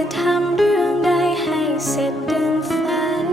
จะทำเรื่องใดให้เสร็จดังฝัน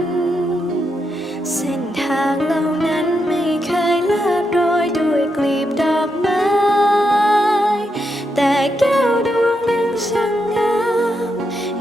เส้นทางเหล่านั้นไม่เคยลาดโรยด้วยกลีบดอกไม้ แต่แก้วดวงหนึ่งช่างงาม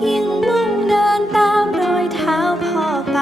ยิ่งมุ่งเดินตามรอยเท้าพ่อไป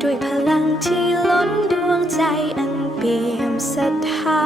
ด้วยพลังที่ล้นดวงใจอันเปี่ยมศรัทธา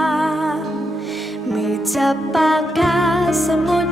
มืจับปากกาสมุด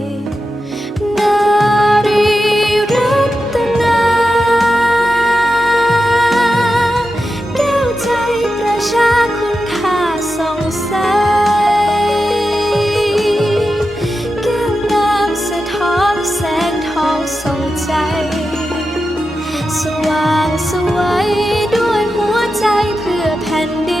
and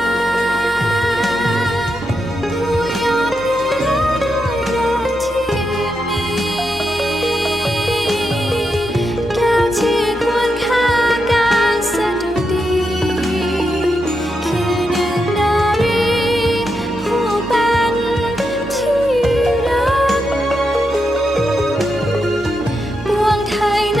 太难。